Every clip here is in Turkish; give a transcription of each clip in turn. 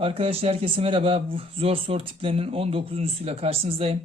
Arkadaşlar herkese merhaba. Bu zor soru tiplerinin 19.suyla karşınızdayım.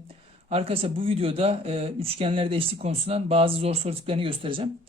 Arkadaşlar bu videoda e, üçgenlerde eşlik konusundan bazı zor soru tiplerini göstereceğim.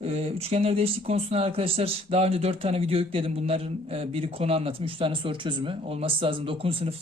E, üçgenlerde eşlik konusundan arkadaşlar daha önce 4 tane video yükledim. Bunların e, biri konu anlatımı, 3 tane soru çözümü. Olması lazım 9. sınıf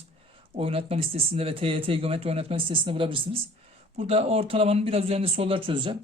oynatma listesinde ve TYT geometri oynatma listesinde bulabilirsiniz. Burada ortalamanın biraz üzerinde sorular çözeceğim.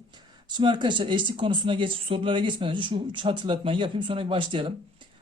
Şimdi arkadaşlar eşlik konusuna geç, sorulara geçmeden önce şu üç hatırlatmayı yapayım sonra bir başlayalım.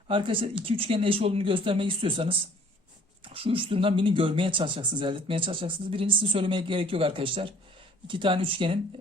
Arkadaşlar iki üçgenin eş olduğunu göstermek istiyorsanız şu üç durumdan birini görmeye çalışacaksınız, elde etmeye çalışacaksınız. Birincisini söylemeye gerek yok arkadaşlar. İki tane üçgenin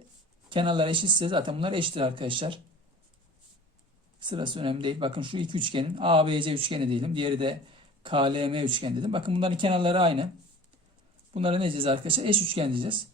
kenarları eşitse zaten bunlar eşittir arkadaşlar. Sırası önemli değil. Bakın şu iki üçgenin ABC üçgeni diyelim. Diğeri de KLM üçgen dedim. Bakın bunların kenarları aynı. Bunlara ne diyeceğiz arkadaşlar? Eş üçgen diyeceğiz.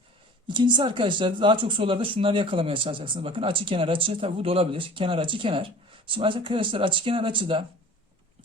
İkincisi arkadaşlar daha çok sorularda şunları yakalamaya çalışacaksınız. Bakın açı kenar açı tabi bu da olabilir. Kenar açı kenar. Şimdi arkadaşlar açı kenar açıda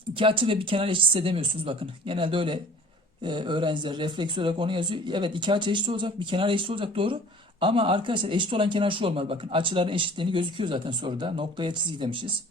iki açı ve bir kenar eşitse demiyorsunuz bakın. Genelde öyle e, öğrenciler refleks olarak onu yazıyor. Evet iki açı eşit olacak bir kenar eşit olacak doğru. Ama arkadaşlar eşit olan kenar şu olmalı bakın. Açıların eşitliğini gözüküyor zaten soruda. Noktaya çizgi demişiz.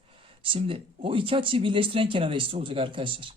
Şimdi o iki açıyı birleştiren kenar eşit olacak arkadaşlar.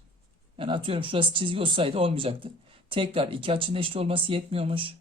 Yani atıyorum şurası çizgi olsaydı olmayacaktı. Tekrar iki açının eşit olması yetmiyormuş.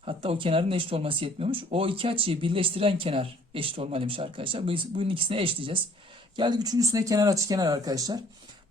Hatta o kenarın eşit olması yetmiyormuş. O iki açıyı birleştiren kenar eşit olmalıymış arkadaşlar. Bu, bunun ikisine eşleyeceğiz. Geldik üçüncüsüne kenar açı kenar arkadaşlar.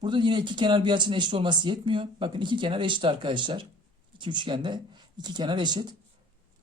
Burada yine iki kenar bir açının eşit olması yetmiyor. Bakın iki kenar eşit arkadaşlar. İki üçgende iki kenar eşit.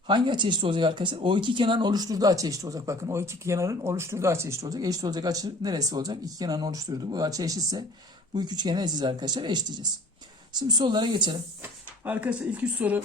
Hangi açı eşit olacak arkadaşlar? O iki kenarın oluşturduğu açı eşit olacak. Bakın o iki kenarın oluşturduğu açı eşit olacak. Eşit olacak açı neresi olacak? İki kenarın oluşturduğu bu açı eşitse bu iki üçgeni eşitiz arkadaşlar. Eşitleyeceğiz. Şimdi sorulara geçelim. Arkadaşlar ilk üç soru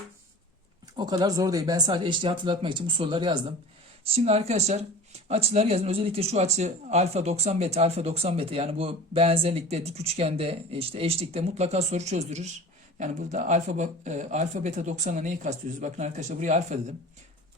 o kadar zor değil. Ben sadece eşliği hatırlatmak için bu soruları yazdım. Şimdi arkadaşlar açıları yazın. Özellikle şu açı alfa 90 beta alfa 90 beta yani bu benzerlikte dik üçgende işte eşlikte mutlaka soru çözdürür. Yani burada alfa e, alfa beta 90'la neyi kastediyoruz? Bakın arkadaşlar buraya alfa dedim.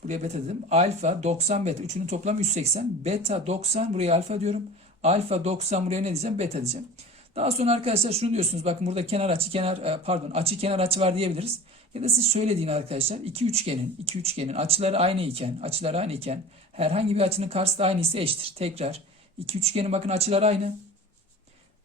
Buraya beta dedim. Alfa 90 beta üçünün toplamı 180. Beta 90 buraya alfa diyorum. Alfa 90 buraya ne diyeceğim? Beta diyeceğim. Daha sonra arkadaşlar şunu diyorsunuz. Bakın burada kenar açı kenar e, pardon açı kenar açı var diyebiliriz. Ya da siz şöyle deyin arkadaşlar. iki üçgenin, iki üçgenin açıları aynı iken, açıları aynı iken herhangi bir açının karşısı aynı ise eşittir. Tekrar iki üçgenin bakın açıları aynı.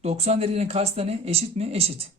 90 derecenin karşısı da ne? Eşit mi? Eşit.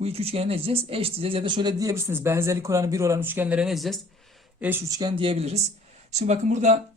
Bu iki üçgene ne diyeceğiz? Eş diyeceğiz. Ya da şöyle diyebilirsiniz. Benzerlik oranı 1 olan üçgenlere ne diyeceğiz? Eş üçgen diyebiliriz. Şimdi bakın burada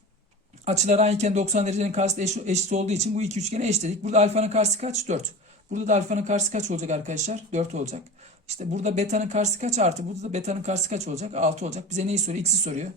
açılar aynı iken 90 derecenin karşısı eş, eşit olduğu için bu iki üçgene eş dedik. Burada alfanın karşısı kaç? 4. Burada da alfanın karşısı kaç olacak arkadaşlar? 4 olacak. İşte burada beta'nın karşısı kaç artı burada da beta'nın karşısı kaç olacak? 6 olacak. Bize neyi soruyor? X'i soruyor.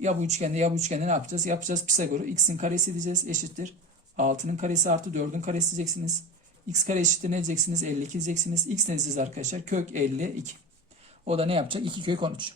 Ya bu üçgende ya bu üçgende ne yapacağız? Yapacağız Pisagor'u. X'in karesi diyeceğiz eşittir. 6'nın karesi artı 4'ün karesi diyeceksiniz. X kare eşittir ne diyeceksiniz? 52 diyeceksiniz. X ne diyeceğiz arkadaşlar? Kök 52. O da ne yapacak? 2 kök 13.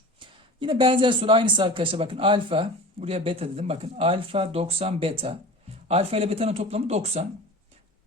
Yine benzer soru aynısı arkadaşlar. Bakın alfa. Buraya beta dedim. Bakın alfa 90 beta. Alfa ile beta'nın toplamı 90.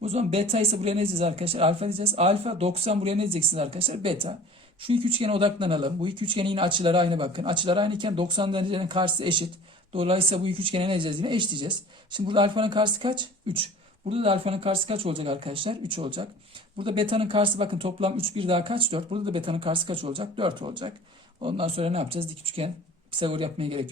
O zaman beta ise buraya ne diyeceğiz arkadaşlar? Alfa diyeceğiz. Alfa 90 buraya ne diyeceksiniz arkadaşlar? Beta. Şu iki üçgene odaklanalım. Bu iki üçgenin yine açıları aynı bakın. Açıları aynı iken 90 derecenin karşısı eşit. Dolayısıyla bu iki üçgene ne diyeceğiz yine? Eş diyeceğiz. Şimdi burada alfanın karşısı kaç? 3. Burada da alfanın karşısı kaç olacak arkadaşlar? 3 olacak. Burada beta'nın karşısı bakın toplam 3 bir daha kaç? 4. Burada da beta'nın karşısı kaç olacak? 4 olacak. Ondan sonra ne yapacağız? Dik üçgen. Pisagor yapmaya gerek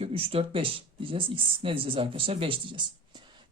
yok. 3, 4, 5 diyeceğiz. X ne diyeceğiz arkadaşlar? 5 diyeceğiz.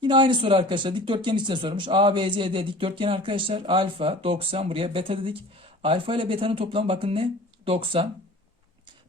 Yine aynı soru arkadaşlar. Dikdörtgen içine sormuş. A, B, C, D dikdörtgen arkadaşlar. Alfa 90 buraya beta dedik. Alfa ile beta'nın toplamı bakın ne? 90.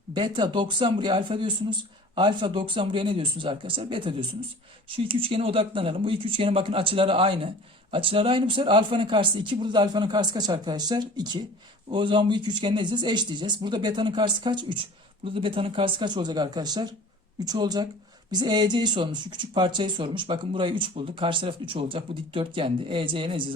Beta 90 buraya alfa diyorsunuz. Alfa 90 buraya ne diyorsunuz arkadaşlar? Beta diyorsunuz. Şu iki üçgene odaklanalım. Bu iki üçgenin bakın açıları aynı. Açıları aynı bu sefer alfanın karşısı 2. Burada da alfanın karşısı kaç arkadaşlar? 2. O zaman bu iki üçgen ne diyeceğiz? Eş diyeceğiz. Burada beta'nın karşısı kaç? 3. Burada da beta'nın karşısı kaç olacak arkadaşlar? 3 olacak. Bize EC'yi sormuş. Şu küçük parçayı sormuş. Bakın burayı 3 bulduk. Karşı taraf 3 olacak. Bu dikdörtgendi. EC'ye ne diyeceğiz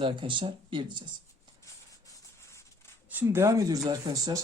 arkadaşlar? 1 diyeceğiz. Şimdi devam ediyoruz arkadaşlar.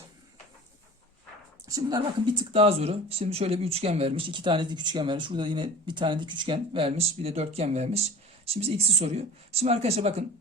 Şimdi bunlar bakın bir tık daha zoru. Şimdi şöyle bir üçgen vermiş. iki tane dik üçgen vermiş. Burada yine bir tane dik üçgen vermiş. Bir de dörtgen vermiş. Şimdi bize x'i soruyor. Şimdi arkadaşlar bakın.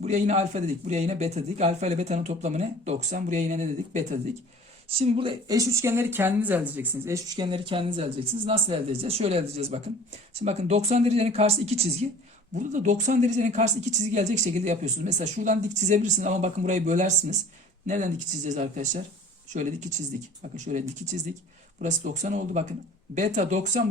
Buraya yine alfa dedik. Buraya yine beta dedik. Alfa ile beta'nın toplamı ne? 90. Buraya yine ne dedik? Beta dedik. Şimdi burada eş üçgenleri kendiniz elde edeceksiniz. Eş üçgenleri kendiniz elde edeceksiniz. Nasıl elde edeceğiz? Şöyle elde edeceğiz bakın. Şimdi bakın 90 derecenin karşısı iki çizgi. Burada da 90 derecenin karşısı iki çizgi gelecek şekilde yapıyorsunuz. Mesela şuradan dik çizebilirsiniz ama bakın burayı bölersiniz. Nereden dik çizeceğiz arkadaşlar? Şöyle dik çizdik. Bakın şöyle dik çizdik. Burası 90 oldu. Bakın beta 90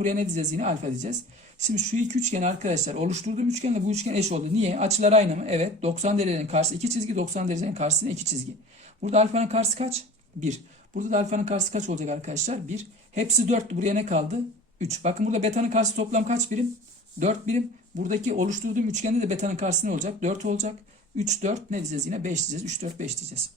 buraya ne diyeceğiz yine? Alfa diyeceğiz. Şimdi şu iki üçgen arkadaşlar oluşturduğum üçgenle bu üçgen eş oldu. Niye? Açılar aynı mı? Evet. 90 derecenin karşısı iki çizgi. 90 derecenin karşısına iki çizgi. Burada alfanın karşısı kaç? 1. Burada da alfanın karşısı kaç olacak arkadaşlar? 1. Hepsi 4. Buraya ne kaldı? 3. Bakın burada betanın karşısı toplam kaç birim? 4 birim. Buradaki oluşturduğum üçgende de betanın karşısı ne olacak? 4 olacak. 3, 4 ne diyeceğiz yine? 5 diyeceğiz. 3, 4, 5 diyeceğiz.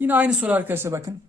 Yine aynı soru arkadaşlar bakın.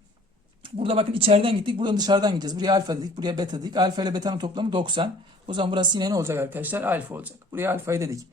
Burada bakın içeriden gittik. Buradan dışarıdan gideceğiz. Buraya alfa dedik. Buraya beta dedik. Alfa ile betanın toplamı 90. O zaman burası yine ne olacak arkadaşlar? Alfa olacak. Buraya alfayı dedik.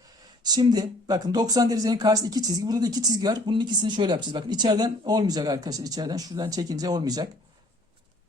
Şimdi bakın 90 derecenin karşısında iki çizgi. Burada da iki çizgi var. Bunun ikisini şöyle yapacağız. Bakın içeriden olmayacak arkadaşlar. İçeriden şuradan çekince olmayacak.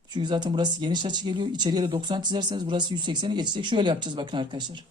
Çünkü zaten burası geniş açı geliyor. İçeriye de 90 çizerseniz burası 180'i geçecek. Şöyle yapacağız bakın arkadaşlar.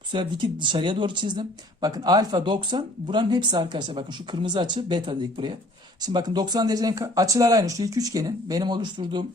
Bu sefer diki dışarıya doğru çizdim. Bakın alfa 90. Buranın hepsi arkadaşlar. Bakın şu kırmızı açı beta dedik buraya. Şimdi bakın 90 derecenin açılar aynı. Şu iki üçgenin benim oluşturduğum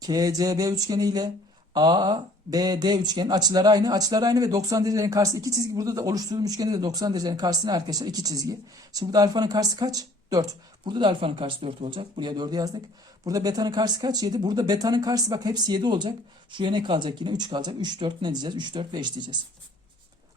KCB üçgeni ile ABD üçgenin açıları aynı. Açıları aynı ve 90 derecenin karşısında iki çizgi. Burada da oluşturduğum üçgende de 90 derecenin karşısında arkadaşlar iki çizgi. Şimdi burada alfanın karşısı kaç? 4. Burada da alfanın karşısı 4 olacak. Buraya 4'ü yazdık. Burada betanın karşısı kaç? 7. Burada betanın karşısı bak hepsi 7 olacak. Şuraya ne kalacak yine? 3 kalacak. 3, 4 ne diyeceğiz? 3, 4, 5 diyeceğiz.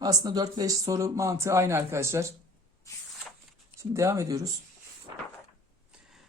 Aslında 4, 5 soru mantığı aynı arkadaşlar. Şimdi devam ediyoruz.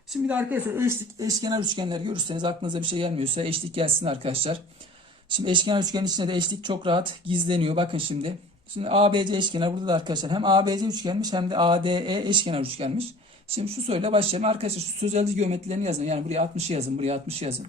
Şimdi de arkadaşlar eşlik, eşkenar üçgenler görürseniz aklınıza bir şey gelmiyorsa eşlik gelsin arkadaşlar. Şimdi eşkenar üçgenin içinde de eşlik çok rahat gizleniyor. Bakın şimdi. Şimdi ABC eşkenar burada da arkadaşlar hem ABC üçgenmiş hem de ADE eşkenar üçgenmiş. Şimdi şu soruyla başlayalım. Arkadaşlar şu sözelci geometrilerini yazın. Yani buraya 60'ı yazın. Buraya 60'ı yazın.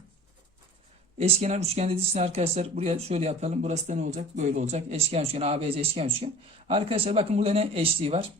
Eşkenar üçgen dediği için arkadaşlar buraya şöyle yapalım. Burası da ne olacak? Böyle olacak. Eşkenar üçgen, ABC eşkenar üçgen. Arkadaşlar bakın burada ne eşliği var?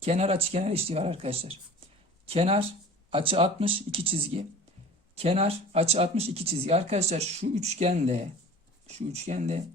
Kenar açı kenar eşliği var arkadaşlar. Kenar açı 60 iki çizgi. Kenar açı 60 iki çizgi. Arkadaşlar şu üçgenle şu üçgenle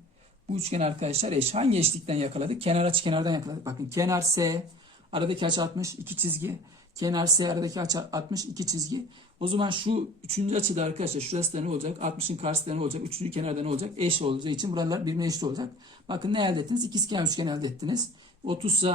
bu üçgen arkadaşlar eş. Hangi eşlikten yakaladık? Kenar açı kenardan yakaladık. Bakın kenar S aradaki açı 60 iki çizgi. Kenar S aradaki açı 60 iki çizgi. O zaman şu üçüncü açıda arkadaşlar şurası da ne olacak? 60'ın karşısı da ne olacak? Üçüncü kenarda ne olacak? Eş olacağı için buralar birbirine eşit olacak. Bakın ne elde ettiniz? İkizkenar üçgen elde ettiniz. 30 ise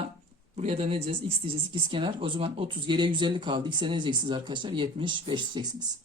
buraya da ne diyeceğiz? X diyeceğiz. İkizkenar. O zaman 30 geriye 150 kaldı. X'e ne diyeceksiniz arkadaşlar? 75 diyeceksiniz.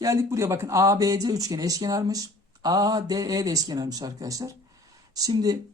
Geldik buraya bakın ABC üçgeni eşkenarmış. ADE de eşkenarmış arkadaşlar. Şimdi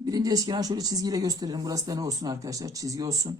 birinci eşkenar şöyle çizgiyle gösterelim. Burası da ne olsun arkadaşlar? Çizgi olsun.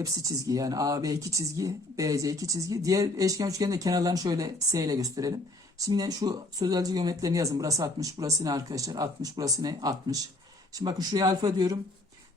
Hepsi çizgi yani AB iki çizgi, BC iki çizgi. Diğer eşkenar üçgenin de kenarlarını şöyle S ile gösterelim. Şimdi şu sözelci geometrilerini yazın. Burası 60, burası ne arkadaşlar? 60, burası ne? 60. Şimdi bakın şuraya alfa diyorum.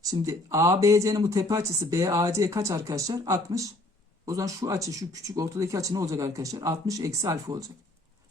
Şimdi ABC'nin bu tepe açısı BAC kaç arkadaşlar? 60. O zaman şu açı, şu küçük ortadaki açı ne olacak arkadaşlar? 60 eksi alfa olacak.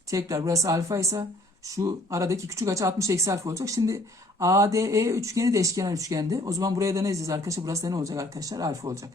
Tekrar burası alfa ise şu aradaki küçük açı 60 eksi alfa olacak. Şimdi ADE üçgeni de eşkenar üçgendi. O zaman buraya da ne diyeceğiz arkadaşlar? Burası da ne olacak arkadaşlar? Alfa olacak.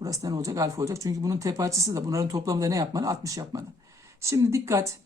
Burası da ne olacak? Alfa olacak. Çünkü bunun tepe açısı da bunların toplamı da ne yapmalı? 60 yapmalı. Şimdi dikkat.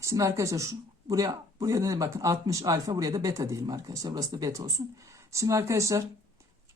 Şimdi arkadaşlar şu buraya buraya da ne bakın 60 alfa buraya da beta diyelim arkadaşlar. Burası da beta olsun. Şimdi arkadaşlar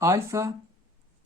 alfa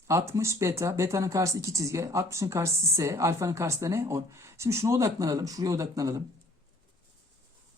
60 beta. Beta'nın karşısı 2 çizgi. 60'ın karşısı S. Alfa'nın karşısı da ne? 10. Şimdi şuna odaklanalım. Şuraya odaklanalım.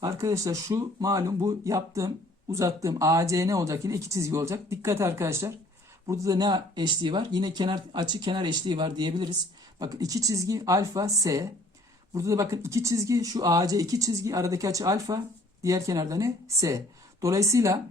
Arkadaşlar şu malum bu yaptığım uzattığım AC ne olacak? Yine iki çizgi olacak. Dikkat arkadaşlar. Burada da ne eşliği var? Yine kenar açı kenar eşliği var diyebiliriz. Bakın iki çizgi alfa S. Burada da bakın iki çizgi şu AC iki çizgi aradaki açı alfa. Diğer kenarda ne? S. Dolayısıyla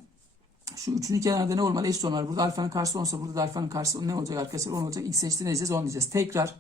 şu üçüncü kenarda ne olmalı? Eşit olmalı. Burada alfanın karşısı 10 burada da alfanın karşısı ne olacak arkadaşlar? 10 olacak. X eşittir ne diyeceğiz? 10 diyeceğiz. Tekrar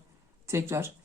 tekrar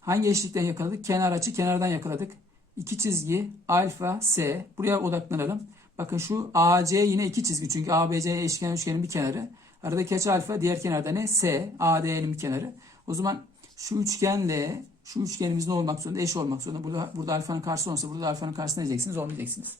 hangi eşlikten yakaladık? Kenar açı kenardan yakaladık. İki çizgi alfa S. Buraya odaklanalım. Bakın şu AC yine iki çizgi. Çünkü ABC eşkenar üçgenin bir kenarı. Aradaki açı alfa. Diğer kenarda ne? S. AD'nin bir kenarı. O zaman şu üçgenle şu üçgenimiz ne olmak zorunda? Eş olmak zorunda. Burada, burada alfanın karşısı olsa burada alfanın karşısına diyeceksiniz? 10 diyeceksiniz.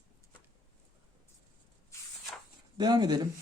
Devam edelim.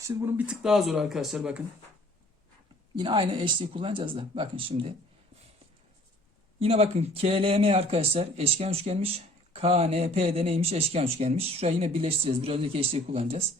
Şimdi bunun bir tık daha zor arkadaşlar bakın. Yine aynı eşliği kullanacağız da. Bakın şimdi. Yine bakın KLM arkadaşlar eşken üçgenmiş. KNP de neymiş? Eşken üçgenmiş. Şurayı yine birleştireceğiz. Bir önceki eşliği kullanacağız.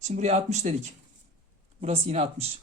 Şimdi buraya 60 dedik. Burası yine 60.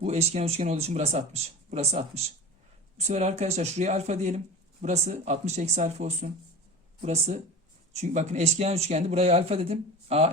Bu eşken üçgen olduğu için burası 60. Burası 60. Bu sefer arkadaşlar şuraya alfa diyelim. Burası 60 eksi alfa olsun. Burası çünkü bakın eşkenar üçgendi. Buraya alfa dedim. A,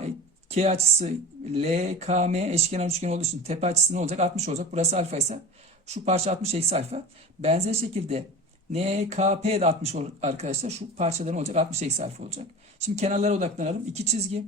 K açısı LKM eşkenar üçgen olduğu için tepe açısı ne olacak? 60 olacak. Burası alfa ise şu parça 60 eksi alfa. Benzer şekilde NKP de 60 olur arkadaşlar. Şu parçada ne olacak? 60 eksi alfa olacak. Şimdi kenarlara odaklanalım. İki çizgi.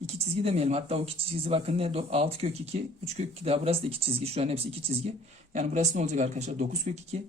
İki çizgi demeyelim. Hatta o iki çizgi bakın ne? Do- 6 kök 2, 3 kök 2 daha burası da iki çizgi. Şuranın hepsi iki çizgi. Yani burası ne olacak arkadaşlar? 9 kök 2.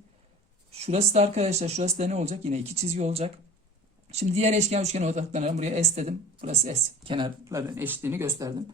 Şurası da arkadaşlar şurası da ne olacak? Yine iki çizgi olacak. Şimdi diğer eşkenar üçgene odaklanalım. Buraya S dedim. Burası S. Kenarların eşitliğini gösterdim.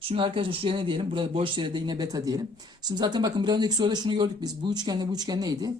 Şimdi arkadaşlar şuraya ne diyelim? Burada boş yere de yine beta diyelim. Şimdi zaten bakın bir önceki soruda şunu gördük biz. Bu üçgenle bu üçgen neydi?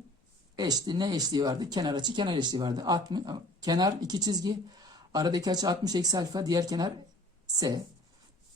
Eşliği ne eşliği vardı? Kenar açı kenar eşliği vardı. 60, kenar iki çizgi. Aradaki açı 60 eksi alfa. Diğer kenar S.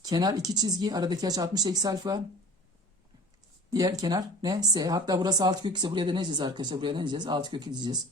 Kenar iki çizgi. Aradaki açı 60 eksi alfa. Diğer kenar ne? S. Hatta burası 6 kök ise buraya da ne diyeceğiz arkadaşlar? Buraya ne diyeceğiz? 6 kök diyeceğiz.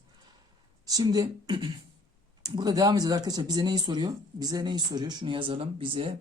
Şimdi burada devam edeceğiz arkadaşlar. Bize neyi soruyor? Bize neyi soruyor? Şunu yazalım. Bize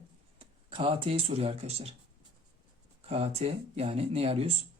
KT'yi soruyor arkadaşlar. KT yani ne arıyoruz?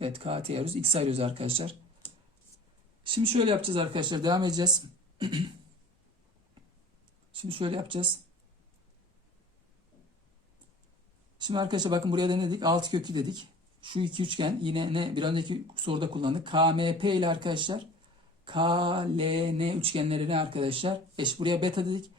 Evet KT arıyoruz. X arıyoruz arkadaşlar. Şimdi şöyle yapacağız arkadaşlar. Devam edeceğiz. Şimdi şöyle yapacağız. Şimdi arkadaşlar bakın buraya da ne dedik? 6 kökü dedik. Şu iki üçgen yine ne bir önceki soruda kullandık. KMP ile arkadaşlar KLN üçgenleri ne arkadaşlar? Eş buraya beta dedik.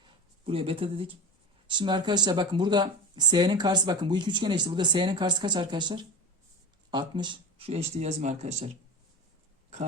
Buraya beta dedik. Şimdi arkadaşlar bakın burada S'nin karşısı bakın bu iki üçgen eşit. Burada S'nin karşısı kaç arkadaşlar? 60. Şu eşliği yazayım arkadaşlar. K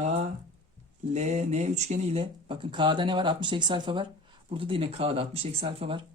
L N üçgeni ile bakın K'da ne var? 60 eksi alfa var. Burada da yine K'da 60 eksi alfa var.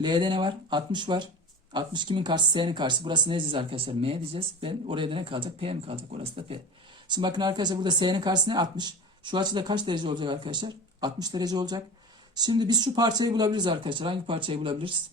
L'de ne var? 60 var. 60 kimin karşısı? S'nin karşısı. Burası ne diyeceğiz arkadaşlar? M diyeceğiz. Ben oraya da ne kalacak? P mi kalacak? Orası da P. Şimdi bakın arkadaşlar burada S'nin karşısı ne? 60. Şu açıda kaç derece olacak arkadaşlar? 60 derece olacak. Şimdi biz şu parçayı bulabiliriz arkadaşlar. Hangi parçayı bulabiliriz?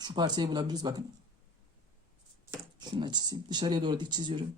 Şu parçayı bulabiliriz bakın. Şunu çizeyim. Dışarıya doğru dik çiziyorum.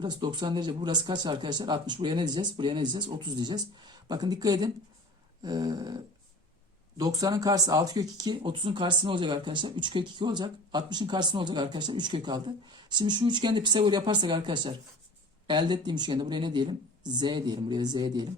Burası 90 derece. Burası kaç arkadaşlar? 60. Buraya ne diyeceğiz? Buraya ne diyeceğiz? 30 diyeceğiz. Bakın dikkat edin. Ee, 90'ın karşısı 6 kök 2. 30'un karşısı ne olacak arkadaşlar? 3 kök 2 olacak. 60'ın karşısı ne olacak arkadaşlar? 3 kök 6. Şimdi şu üçgende Pisagor yaparsak arkadaşlar. Elde ettiğim üçgende buraya ne diyelim? Z diyelim. Buraya Z diyelim.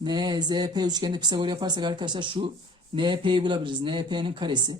NZP üçgeninde Pisagor yaparsak arkadaşlar şu NP'yi bulabiliriz. NP'nin karesi.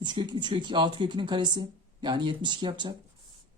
3 kök 3 kök 6 kökünün karesi. Yani 72 yapacak.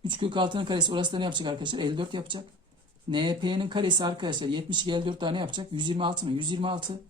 3 kök 6'nın karesi orası da ne yapacak arkadaşlar? 54 yapacak. NP'nin karesi arkadaşlar 72 54 tane yapacak. 126 mı? 126.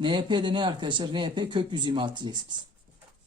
NP'de ne arkadaşlar? NP kök 126 diyeceksiniz.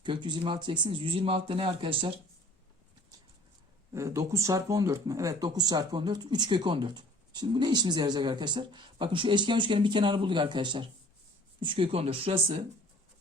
Kök 126 diyeceksiniz. 126 da ne arkadaşlar? Ee, 9 çarpı 14 mü? Evet 9 çarpı 14. 3 kök 14. Şimdi bu ne işimize yarayacak arkadaşlar? Bakın şu eşkenar üçgenin bir kenarını bulduk arkadaşlar. 3 kök 14. Şurası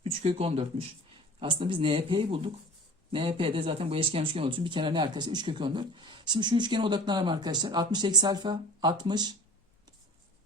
3 kök 14'müş. Aslında biz NP'yi bulduk. NP'de zaten bu eşkenar üçgen olduğu için bir kenar ne arkadaşlar? 3 kök 14. Şimdi şu üçgene odaklanalım arkadaşlar. 60 eksi alfa 60.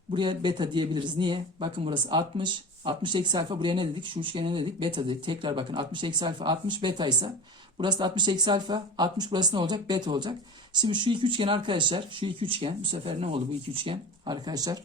Buraya beta diyebiliriz. Niye? Bakın burası 60. 60 eksi alfa buraya ne dedik? Şu üçgene ne dedik? Beta dedik. Tekrar bakın 60 eksi alfa 60 beta ise burası da 60 eksi alfa 60 burası ne olacak? Beta olacak. Şimdi şu iki üçgen arkadaşlar. Şu iki üçgen. Bu sefer ne oldu bu iki üçgen? Arkadaşlar.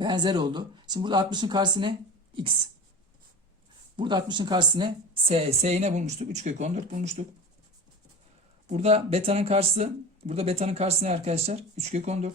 Benzer oldu. Şimdi burada 60'ın karşısı ne? X. Burada 60'ın karşısı ne? S. S'yi ne bulmuştuk? 3 kök 14 bulmuştuk. Burada beta'nın karşısı. Burada beta'nın karşısı ne arkadaşlar? 3 kök 14.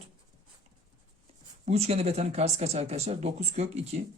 Bu üçgende beta'nın karşısı kaç arkadaşlar? 9 kök 2.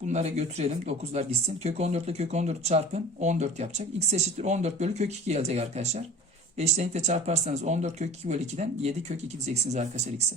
Bunları götürelim. 9'lar gitsin. Kök 14 ile kök 14 çarpın. 14 yapacak. X eşittir 14 bölü kök 2 gelecek arkadaşlar. Eşlenikle çarparsanız 14 kök 2 bölü 2'den 7 kök 2 diyeceksiniz arkadaşlar x'e.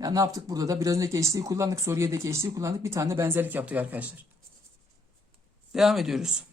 Yani ne yaptık burada da? Biraz önceki eşliği kullandık. Soru 7'deki eşliği kullandık. Bir tane benzerlik yaptık arkadaşlar. Devam ediyoruz.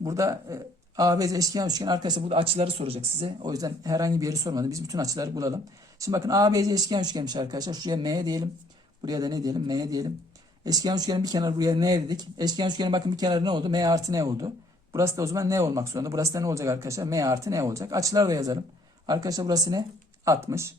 Burada e, ABC eşkenar üçgen arkadaşlar burada açıları soracak size. O yüzden herhangi bir yeri sormadım. Biz bütün açıları bulalım. Şimdi bakın ABC eşkenar üçgenmiş arkadaşlar. Şuraya M diyelim. Buraya da ne diyelim? M diyelim. Eşkenar üçgenin bir kenarı buraya N dedik. Eşkenar üçgenin bakın bir kenarı ne oldu? M artı N oldu. Burası da o zaman ne olmak zorunda? Burası da ne olacak arkadaşlar? M artı N olacak. Açılar da yazalım. Arkadaşlar burası ne? 60.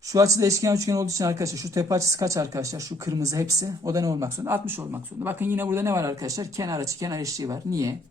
Şu açıda eşkenar üçgen olduğu için arkadaşlar şu tepe açısı kaç arkadaşlar? Şu kırmızı hepsi. O da ne olmak zorunda? 60 olmak zorunda. Bakın yine burada ne var arkadaşlar? Kenar açı, kenar eşliği var. Niye?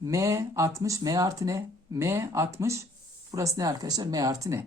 M 60, M artı ne? M 60. Burası ne arkadaşlar? M artı ne?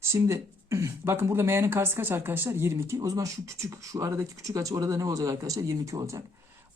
Şimdi bakın burada M'nin karşısı kaç arkadaşlar? 22. O zaman şu küçük, şu aradaki küçük açı orada ne olacak arkadaşlar? 22 olacak.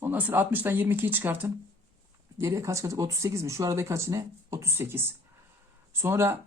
Ondan sonra 60'tan 22'yi çıkartın. Geriye kaç kalacak? 38 mi? Şu aradaki açı ne? 38. Sonra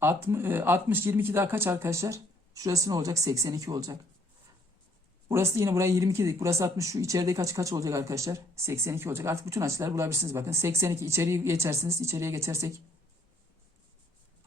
60, 60 22 daha kaç arkadaşlar? Şurası ne olacak? 82 olacak. Burası da yine buraya 22 dedik. Burası 60. Şu içerideki açı kaç olacak arkadaşlar? 82 olacak. Artık bütün açıları bulabilirsiniz. Bakın 82 içeriye geçersiniz. İçeriye geçersek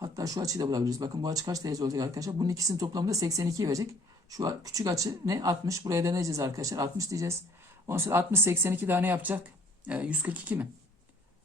Hatta şu açıyı da bulabiliriz. Bakın bu açı kaç derece olacak arkadaşlar? Bunun ikisinin toplamı da 82 verecek. Şu küçük açı ne? 60. Buraya da ne diyeceğiz arkadaşlar? 60 diyeceğiz. Ondan sonra 60, 82 daha ne yapacak? Ee, 142 mi?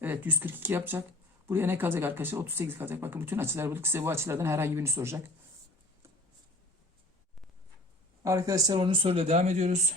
Evet 142 yapacak. Buraya ne kalacak arkadaşlar? 38 kalacak. Bakın bütün açılar bulduk. Size bu açılardan herhangi birini soracak. Arkadaşlar 10. soruyla devam ediyoruz.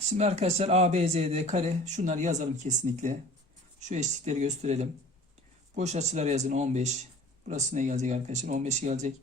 Şimdi arkadaşlar A, B, C, D kare şunları yazalım kesinlikle. Şu eşlikleri gösterelim. Boş açılar yazın 15. Burası ne gelecek arkadaşlar? 15 gelecek.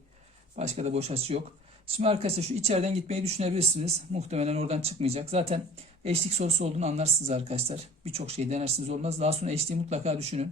Başka da boş açı yok. Şimdi arkadaşlar şu içeriden gitmeyi düşünebilirsiniz. Muhtemelen oradan çıkmayacak. Zaten eşlik sorusu olduğunu anlarsınız arkadaşlar. Birçok şey denersiniz olmaz. Daha sonra eşliği mutlaka düşünün.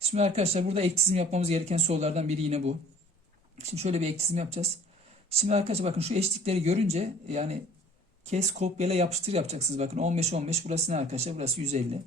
Şimdi arkadaşlar burada ek çizim yapmamız gereken sorulardan biri yine bu. Şimdi şöyle bir ek çizim yapacağız. Şimdi arkadaşlar bakın şu eşlikleri görünce yani kes kopyala yapıştır yapacaksınız. Bakın 15 15 burası ne arkadaşlar? Burası 150.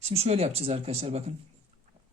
Şimdi şöyle yapacağız arkadaşlar bakın.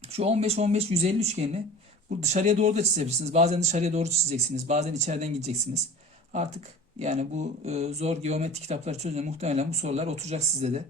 Şu 15 15 150 üçgenini bu dışarıya doğru da çizebilirsiniz. Bazen dışarıya doğru çizeceksiniz. Bazen içeriden gideceksiniz. Artık yani bu e, zor geometri kitapları çözünce muhtemelen bu sorular oturacak sizde de.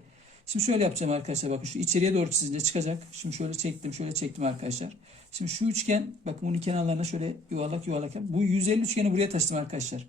Şimdi şöyle yapacağım arkadaşlar. Bakın şu içeriye doğru çizince çıkacak. Şimdi şöyle çektim, şöyle çektim arkadaşlar. Şimdi şu üçgen, bakın bunun kenarlarına şöyle yuvarlak yuvarlak yap. Bu 150 üçgeni buraya taşıdım arkadaşlar.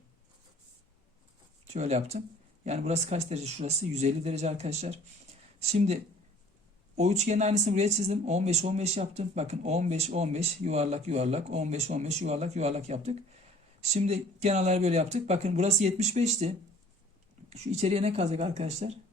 Şöyle yaptım. Yani burası kaç derece? Şurası 150 derece arkadaşlar. Şimdi o üçgenin aynısını buraya çizdim. 15 15 yaptım. Bakın 15 15 yuvarlak yuvarlak 15 15 yuvarlak yuvarlak yaptık. Şimdi kenarları böyle yaptık. Bakın burası 75'ti. Şu içeriye ne kalacak arkadaşlar?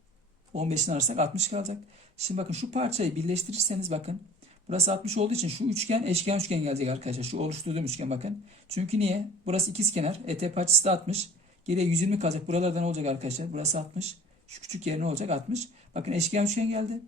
15'ini alırsak 60 kalacak. Şimdi bakın şu parçayı birleştirirseniz bakın. Burası 60 olduğu için şu üçgen eşkenar üçgen gelecek arkadaşlar. Şu oluşturduğum üçgen bakın. Çünkü niye? Burası ikizkenar. ET açısı da 60. Geriye 120 kalacak. Buralarda ne olacak arkadaşlar? Burası 60. Şu küçük yer ne olacak? 60. Bakın eşkenar üçgen geldi.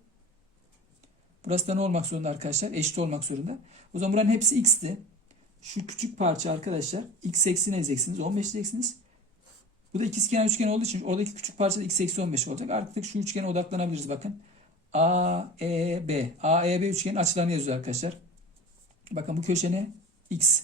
Burası da ne olmak zorunda arkadaşlar? Eşit olmak zorunda. O zaman buranın hepsi x'ti. Şu küçük parça arkadaşlar x eksi ne diyeceksiniz? 15 diyeceksiniz. Bu da ikizkenar üçgen olduğu için oradaki küçük parça da x eksi 15 olacak. Artık şu üçgene odaklanabiliriz bakın. A, E, B. A, E, B üçgenin açılarını yazıyor arkadaşlar. Bakın bu köşe ne? X.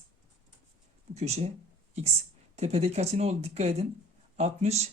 Bu köşe X. Tepedeki açı ne oldu? Dikkat edin. 60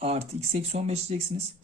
artı x eksi 15 diyeceksiniz.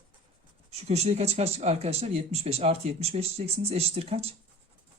Şu köşedeki açı kaç arkadaşlar? 75 artı 75 diyeceksiniz. Eşittir kaç?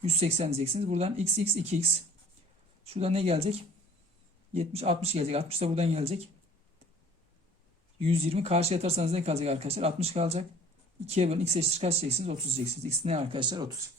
180 diyeceksiniz. Buradan x x 2x. Şuradan ne gelecek? 70 60 gelecek. 60 da buradan gelecek. 120 karşıya atarsanız ne kalacak arkadaşlar? 60 kalacak. 2'ye bölün x eşittir kaç diyeceksiniz? 30 diyeceksiniz. X ne arkadaşlar? 30.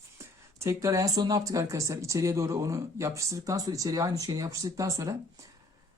Tekrar en son ne yaptık arkadaşlar? İçeriye doğru onu yapıştırdıktan sonra içeriye aynı üçgeni yapıştırdıktan sonra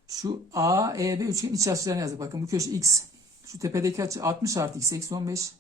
şu A, E, B üçgenin iç açılarını yazdık. Bakın bu köşe x. Şu tepedeki açı 60 artı x eksi 15.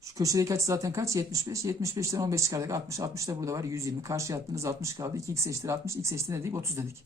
Şu köşedeki açı zaten kaç? 75. 75'ten 15 çıkardık. 60. 60 da burada var. 120. Karşıya attığınız 60 kaldı. 2x eşittir 60. x eşittir ne dedik? 30 dedik.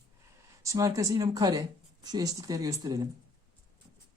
Şimdi arkadaşlar yine bu kare. Şu eşitlikleri gösterelim.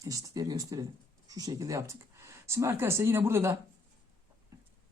Eşitlikleri gösterelim. Şu şekilde yaptık. Şimdi arkadaşlar yine burada da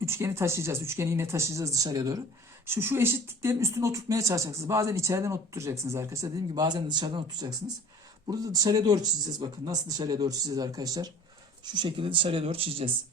üçgeni taşıyacağız. Üçgeni yine taşıyacağız dışarıya doğru. Şu, şu eşitliklerin üstüne oturtmaya çalışacaksınız. Bazen içeriden oturtacaksınız arkadaşlar. Dediğim gibi bazen de dışarıdan oturtacaksınız. Burada da dışarıya doğru çizeceğiz. Bakın nasıl dışarıya doğru çizeceğiz arkadaşlar. Şu şekilde dışarıya doğru çizeceğiz.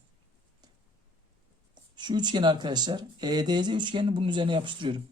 Şu üçgen arkadaşlar. EDC üçgenini bunun üzerine yapıştırıyorum.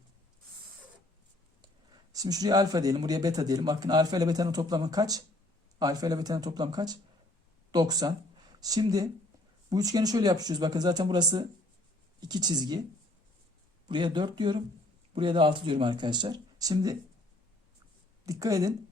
Şimdi şuraya alfa diyelim. Buraya beta diyelim. Bakın alfa ile beta'nın toplamı kaç? Alfa ile beta'nın toplamı kaç? 90. Şimdi bu üçgeni şöyle yapıştırıyoruz. Bakın zaten burası iki çizgi. Buraya 4 diyorum. Buraya da 6 diyorum arkadaşlar. Şimdi dikkat edin.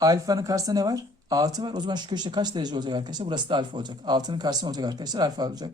Alfanın karşısında ne var? 6 var. O zaman şu köşede kaç derece olacak arkadaşlar? Burası da alfa olacak. 6'nın karşısında olacak arkadaşlar. Alfa olacak.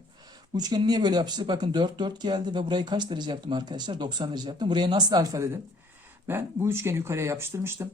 Bu üçgeni niye böyle yapıştırdık? Bakın 4 4 geldi ve burayı kaç derece yaptım arkadaşlar? 90 derece yaptım. Buraya nasıl alfa dedim? Ben bu üçgeni yukarıya yapıştırmıştım.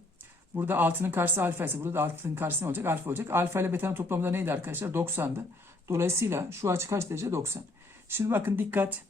Burada 6'nın karşısı alfa ise burada da 6'nın karşısı ne olacak? Alfa olacak. Alfa ile beta'nın toplamı da neydi arkadaşlar? 90'dı. Dolayısıyla şu açı kaç derece? 90. Şimdi bakın dikkat.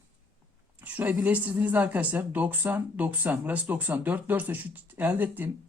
Şurayı birleştirdiğinizde arkadaşlar 90 90 burası 90 4 4 ise şu elde ettiğim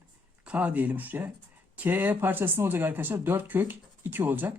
K diyelim şuraya. KE parçası ne olacak arkadaşlar? 4 kök 2 olacak.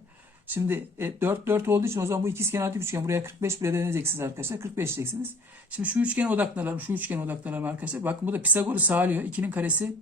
Şimdi e, 4 4 olduğu için o zaman bu ikizkenar dik üçgen buraya 45 buraya deneyeceksiniz arkadaşlar. 45 diyeceksiniz. Şimdi şu üçgene odaklanalım. Şu üçgene odaklanalım arkadaşlar. Bakın bu da Pisagor'u sağlıyor. 2'nin karesi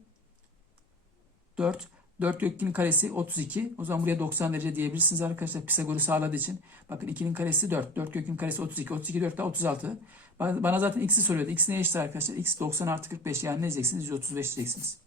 4. 4 kök 2'nin karesi 32. O zaman buraya 90 derece diyebilirsiniz arkadaşlar. Pisagor'u sağladığı için. Bakın 2'nin karesi 4. 4 kök 2'nin karesi 32. 32 4 daha 36. Bana, zaten x'i soruyordu. X ne eşit arkadaşlar? X 90 artı 45 yani ne diyeceksiniz? 135 diyeceksiniz.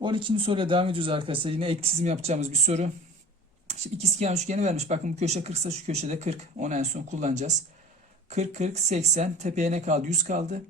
On ikinci soruyla devam ediyoruz arkadaşlar. Yine ek çizim yapacağımız bir soru. Şimdi ikizkenar üçgeni vermiş. Bakın bu köşe 40 ise şu köşede 40. Onu en son kullanacağız. 40, 40, 80. Tepeye ne kaldı? 100 kaldı.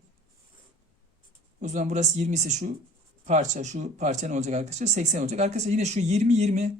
O zaman burası 20 ise şu parça, şu parça ne olacak arkadaşlar? 80 olacak. Arkadaşlar yine şu 20, 20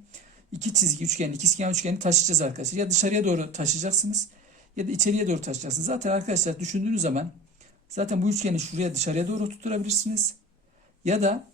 iki çizgi üçgeni, ikizkenar üçgeni taşıyacağız arkadaşlar. Ya dışarıya doğru taşıyacaksınız ya da içeriye doğru taşıyacaksınız. Zaten arkadaşlar düşündüğünüz zaman zaten bu üçgeni şuraya dışarıya doğru tutturabilirsiniz. Ya da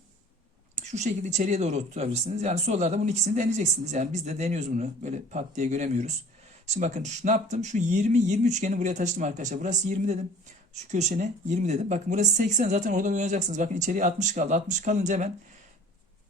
şu şekilde içeriye doğru oturtabilirsiniz. Yani sorularda bunun ikisini deneyeceksiniz. Yani biz de deniyoruz bunu. Böyle pat diye göremiyoruz. Şimdi bakın şu ne yaptım? Şu 20 20 üçgeni buraya taşıdım arkadaşlar. Burası 20 dedim. Şu köşene 20 dedim. Bakın burası 80. Zaten oradan uyanacaksınız. Bakın içeriye 60 kaldı. 60 kalınca hemen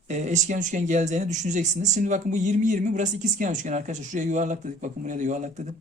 e, eşkenar üçgen geleceğini düşüneceksiniz. Şimdi bakın bu 20 20 burası ikizkenar üçgen arkadaşlar. Şuraya yuvarlak dedik. Bakın buraya da yuvarlak dedim.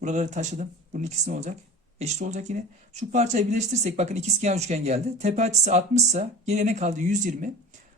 Buraları taşıdım. Bunun ikisi ne olacak? Eşit olacak yine. Şu parçayı birleştirirsek bakın ikizkenar üçgen geldi. Tepe açısı 60 ise geriye ne kaldı? 120.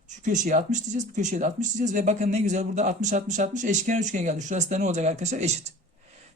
Şu köşeye 60 diyeceğiz. Bu köşeye de 60 diyeceğiz. Ve bakın ne güzel burada 60 60 60 eşkenar üçgen geldi. Şurası da ne olacak arkadaşlar? Eşit.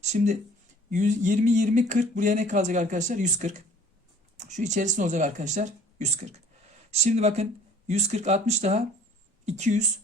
Şimdi 100, 20 20 40 buraya ne kalacak arkadaşlar? 140. Şu içerisi ne olacak arkadaşlar? 140. Şimdi bakın 140 60 daha 200.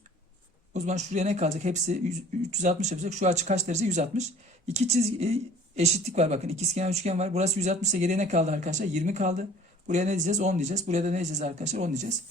O zaman şuraya ne kalacak? Hepsi 100, 360 yapacak. Şu açı kaç derece? 160. İki çizgi e, eşitlik var bakın. İkizkenar üçgen var. Burası 160 ise geriye ne kaldı arkadaşlar? 20 kaldı. Buraya ne diyeceğiz? 10 diyeceğiz. Buraya da ne diyeceğiz arkadaşlar? 10 diyeceğiz.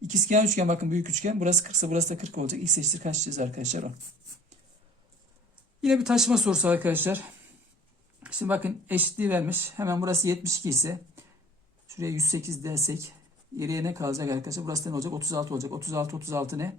İkizkenar üçgen bakın büyük üçgen. Burası 40 ise burası da 40 olacak. X eşittir kaç diyeceğiz arkadaşlar? 10. Yine bir taşıma sorusu arkadaşlar. Şimdi bakın eşitliği vermiş. Hemen burası 72 ise şuraya 108 dersek geriye ne kalacak arkadaşlar? Burası ne olacak? 36 olacak. 36 36 ne?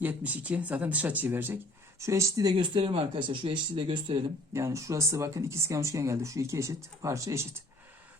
72. Zaten dış açıyı verecek. Şu eşitliği de gösterelim arkadaşlar. Şu eşitliği de gösterelim. Yani şurası bakın ikizkenar üçgen geldi. Şu iki eşit. Parça eşit.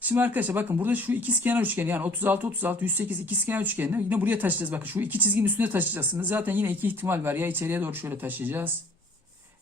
Şimdi arkadaşlar bakın burada şu ikizkenar üçgen yani 36 36 108 ikizkenar üçgenini yine buraya taşıyacağız. Bakın şu iki çizginin üstüne taşıyacaksınız. Zaten yine iki ihtimal var. Ya içeriye doğru şöyle taşıyacağız.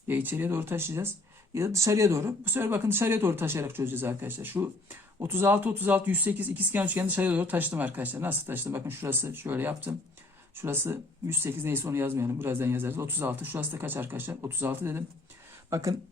Ya içeriye doğru taşıyacağız. Ya da dışarıya doğru. Bu sefer bakın dışarıya doğru taşıyarak çözeceğiz arkadaşlar. Şu 36 36 108 ikizkenar üçgeni dışarıya doğru taşıdım arkadaşlar. Nasıl taşıdım? Bakın şurası şöyle yaptım. Şurası 108 neyse onu yazmayalım. Birazdan yazarız. 36. Şurası da kaç arkadaşlar? 36 dedim. Bakın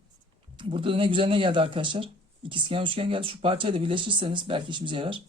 burada da ne güzel ne geldi arkadaşlar? İkizkenar üçgen geldi. Şu parçayı da birleştirirseniz belki işimize yarar.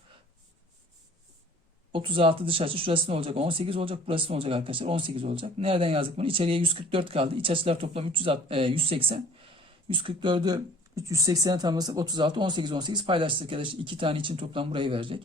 36 dış açı. Şurası ne olacak? 18 olacak. Burası ne olacak arkadaşlar? 18 olacak. Nereden yazdık bunu? İçeriye 144 kaldı. İç açılar toplam 360, e, 180. 144'ü 180'e tamamlasak 36, 18, 18 paylaştık. Ya iki tane için toplam burayı verecek.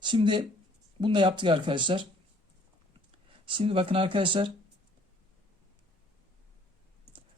Şimdi bunu da yaptık arkadaşlar. Şimdi bakın arkadaşlar.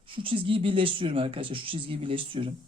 Şu çizgiyi birleştiriyorum arkadaşlar. Şu çizgiyi birleştiriyorum.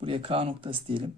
Buraya K noktası diyelim.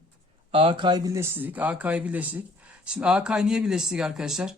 AK'yı birleştirdik. AK'yı birleştirdik. Şimdi AK'yı niye birleştirdik arkadaşlar?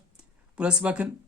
Burası bakın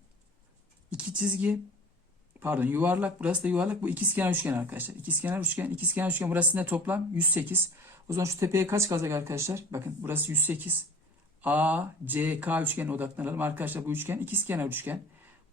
iki çizgi pardon yuvarlak. Burası da yuvarlak. Bu ikizkenar üçgen arkadaşlar. İkizkenar üçgen. İkizkenar üçgen burası ne toplam? 108. O zaman şu tepeye kaç kalacak arkadaşlar? Bakın burası 108. A, C, K üçgenine odaklanalım. Arkadaşlar bu üçgen ikizkenar üçgen.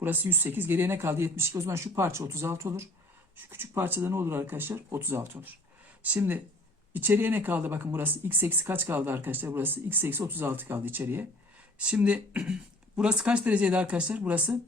Burası 108. Geriye ne kaldı? 72. O zaman şu parça 36 olur. Şu küçük parçada ne olur arkadaşlar? 36 olur. Şimdi içeriye ne kaldı? Bakın burası x eksi kaç kaldı arkadaşlar? Burası x eksi 36 kaldı içeriye. Şimdi burası kaç dereceydi arkadaşlar? Burası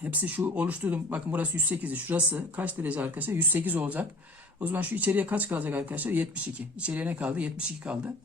hepsi şu oluşturdum. Bakın burası 108'di. Şurası kaç derece arkadaşlar? 108 olacak. O zaman şu içeriye kaç kalacak arkadaşlar? 72. İçeriye ne kaldı? 72 kaldı.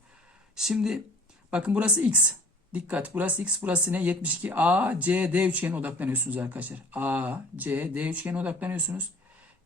Şimdi bakın burası x. Dikkat burası x burası ne? 72 A, C, D üçgenine odaklanıyorsunuz arkadaşlar. A, C, D üçgenine odaklanıyorsunuz.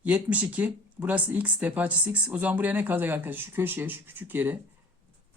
72 burası x tepe açısı x. O zaman buraya ne kalacak arkadaşlar? Şu köşeye şu küçük yere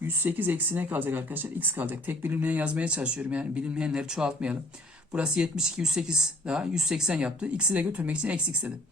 108 eksi ne kalacak arkadaşlar? X kalacak. Tek bilinmeyen yazmaya çalışıyorum. Yani bilinmeyenleri çoğaltmayalım. Burası 72 108 daha 180 yaptı. X'i de götürmek için eksi x dedim.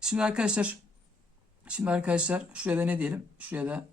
Şimdi arkadaşlar şimdi arkadaşlar şuraya da ne diyelim? Şuraya da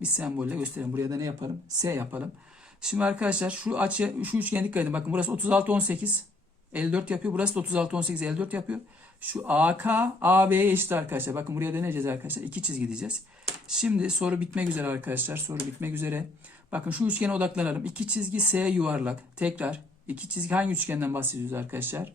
bir sembolle gösterelim. Buraya da ne yapalım? S yapalım. Şimdi arkadaşlar şu açı şu üçgene dikkat edin. Bakın burası 36 18 54 yapıyor. Burası da 36 18 54 yapıyor. Şu AK AB'ye eşit arkadaşlar. Bakın buraya da ne diyeceğiz arkadaşlar? İki çizgi diyeceğiz. Şimdi soru bitmek üzere arkadaşlar. Soru bitmek üzere. Bakın şu üçgene odaklanalım. İki çizgi S yuvarlak. Tekrar iki çizgi hangi üçgenden bahsediyoruz arkadaşlar?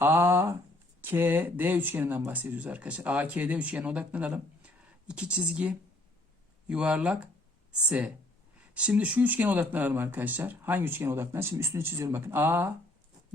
A K D üçgeninden bahsediyoruz arkadaşlar. A K D üçgenine odaklanalım. İki çizgi yuvarlak S. Şimdi şu üçgene odaklanalım arkadaşlar. Hangi üçgene odaklanalım? Şimdi üstünü çiziyorum bakın. A,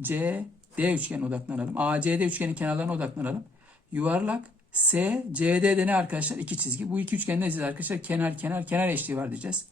C, D üçgenine odaklanalım. A, C, D üçgenin kenarlarına odaklanalım. Yuvarlak S, C, D de ne arkadaşlar? İki çizgi. Bu iki üçgende ne arkadaşlar? Kenar, kenar, kenar eşliği var diyeceğiz.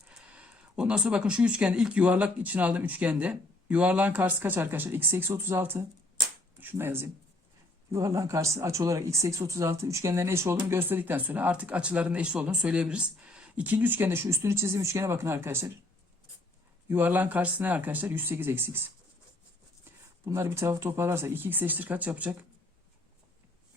Ondan sonra bakın şu üçgende ilk yuvarlak için aldığım üçgende yuvarlağın karşısı kaç arkadaşlar? X eksi 36. Şunu da yazayım. yuvarlağın karşısı açı olarak x eksi 36 üçgenlerin eş olduğunu gösterdikten sonra artık açıların eş olduğunu söyleyebiliriz. İkinci üçgende şu üstünü çizdiğim üçgene bakın arkadaşlar. Yuvarlağın karşısı ne arkadaşlar? 108 eksi x. Bunları bir tarafa toparlarsak 2x eşittir kaç yapacak?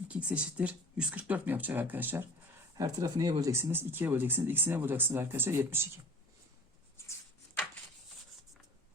2x eşittir 144 mi yapacak arkadaşlar? Her tarafı neye böleceksiniz? 2'ye böleceksiniz. X'ine böleceksiniz arkadaşlar. 72.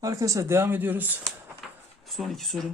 Arkadaşlar devam ediyoruz. Son iki soru.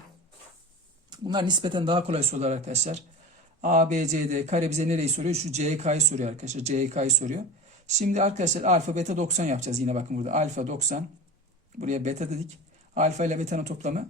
Bunlar nispeten daha kolay sorular arkadaşlar. A, B, C, D. Kare bize nereyi soruyor? Şu CK'yı soruyor arkadaşlar. CK'yı soruyor. Şimdi arkadaşlar alfa beta 90 yapacağız. Yine bakın burada alfa 90. Buraya beta dedik. Alfa ile beta'nın toplamı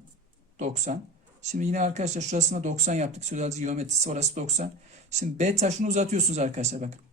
90. Şimdi yine arkadaşlar şurasına 90 yaptık. Sözelci geometrisi orası 90. Şimdi beta şunu uzatıyorsunuz arkadaşlar bakın.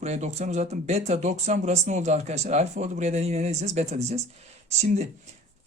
Buraya 90 uzattım. Beta 90 burası ne oldu arkadaşlar? Alfa oldu. Buraya da yine ne diyeceğiz? Beta diyeceğiz. Şimdi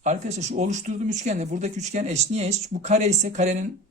arkadaşlar şu oluşturduğum üçgenle buradaki üçgen eş. Niye eş? Bu kare ise karenin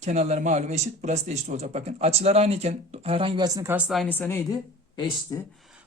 kenarları malum eşit. Burası da eşit olacak. Bakın açılar aynıyken herhangi bir açının karşısı aynıysa neydi? Eşti.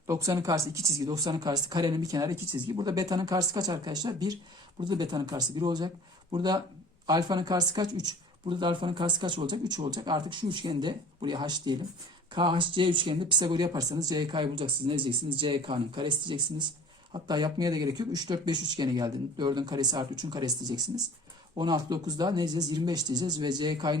90'ın karşısı iki çizgi. 90'ın karşısı karenin bir kenarı iki çizgi. Burada beta'nın karşısı kaç arkadaşlar? 1. Burada da beta'nın karşısı 1 olacak. Burada alfanın karşısı kaç? 3. Burada da alfanın karşısı kaç olacak? 3 olacak. Artık şu üçgende buraya h diyelim. KHC üçgeninde Pisagor yaparsanız CK'yı bulacaksınız. Ne diyeceksiniz? CK'nın karesi diyeceksiniz. Hatta yapmaya da gerek yok. 3, 4, 5 üçgene geldi. 4'ün karesi artı 3'ün karesi diyeceksiniz. 16, 9'da ne diyeceğiz? 25 diyeceğiz ve CK'yı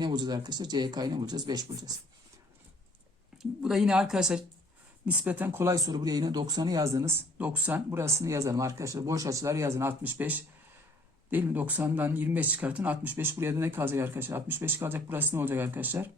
ne bulacağız arkadaşlar? CK'yı ne bulacağız? 5 bulacağız. Bu da yine arkadaşlar nispeten kolay soru. Buraya yine 90'ı yazdınız. 90 burasını yazalım arkadaşlar. Boş açıları yazın 65. Değil mi? 90'dan 25 çıkartın 65. Buraya da ne kalacak arkadaşlar? 65 kalacak. Burası ne olacak arkadaşlar?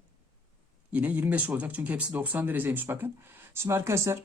Yine 25 olacak. Çünkü hepsi 90 dereceymiş bakın. Şimdi arkadaşlar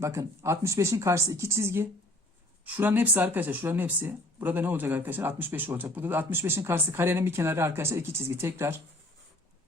bakın 65'in karşısı iki çizgi. Şuranın hepsi arkadaşlar. Şuranın hepsi. Burada ne olacak arkadaşlar? 65 olacak. Burada da 65'in karşısı karenin bir kenarı arkadaşlar. iki çizgi. Tekrar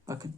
bakın.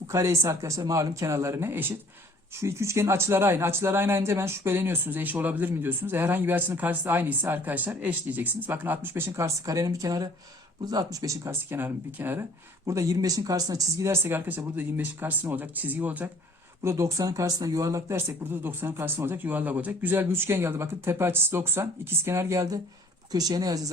Bu kare ise arkadaşlar malum kenarları ne? Eşit. Şu iki üçgenin açıları aynı. Açılar aynı aynı ben şüpheleniyorsunuz. Eş olabilir mi diyorsunuz. Herhangi bir açının karşısı aynı ise arkadaşlar eş diyeceksiniz. Bakın 65'in karşısı karenin bir kenarı. Burada da 65'in karşısı kenarın bir kenarı. Burada 25'in karşısına çizgi dersek arkadaşlar burada 25'in karşısına olacak. Çizgi olacak. Burada 90'ın karşısına yuvarlak dersek burada da 90'ın karşısına olacak. Yuvarlak olacak. Güzel bir üçgen geldi. Bakın tepe açısı 90. İkizkenar geldi. Bu köşeye ne yazacağız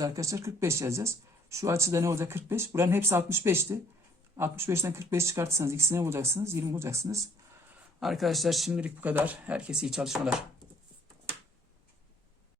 arkadaşlar? 45 yazacağız. Şu açıda ne olacak? 45. Buranın hepsi 65'ti. 65'ten 45 çıkartırsanız ikisini bulacaksınız. 20 bulacaksınız. Arkadaşlar şimdilik bu kadar. Herkese iyi çalışmalar.